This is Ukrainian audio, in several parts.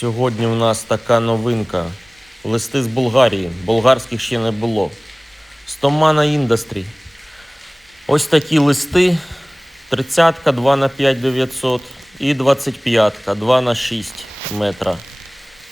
Сьогодні в нас така новинка. Листи з Болгарії. Болгарських ще не було. Стомана Індастрі. Ось такі листи. 30-ка 2 на 5 900 і 25-ка 2 на 6 метра.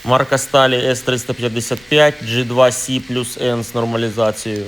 Марка сталі S355 G2C плюс N з нормалізацією.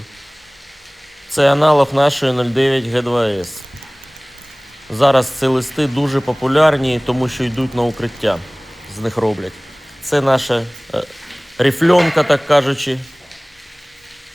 Це аналог нашої 09 G2S. Зараз ці листи дуже популярні, тому що йдуть на укриття. З них роблять. Це наша е, рифльонка, так кажучи.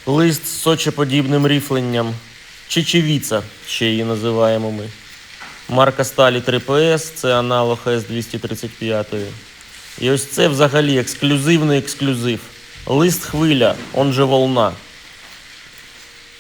Лист з сочеподібним рифленням. Чечевіця, ще її називаємо ми. Марка сталі 3PS, це аналог С235. І ось це взагалі ексклюзивний ексклюзив. Лист хвиля, он же волна.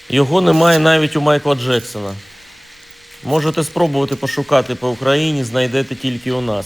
Його немає навіть у Майкла Джексона. Можете спробувати пошукати по Україні, знайдете тільки у нас.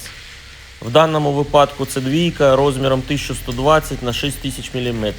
В даному випадку це двійка розміром 1120 на 6000 мм.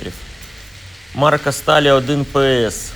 Марка сталі 1 PS.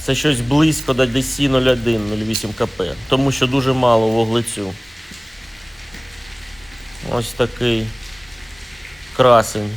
Це щось близько до DC 01 08 КП, тому що дуже мало вуглецю. Ось такий красень.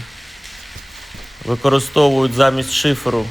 Використовують замість шиферу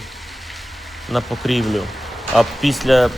на покрівлю. А після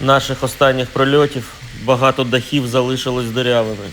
наших останніх прольотів багато дахів залишилось дирявими.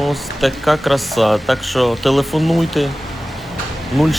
Ось така краса. Так що телефонуйте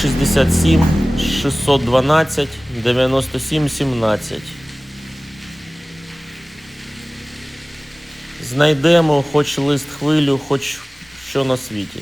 067 612 97 17. Знайдемо хоч лист хвилю, хоч що на світі.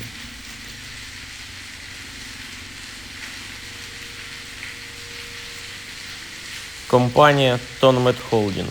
Компанія Tonmet Holding.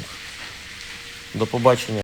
До побачення.